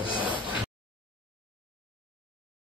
Okay.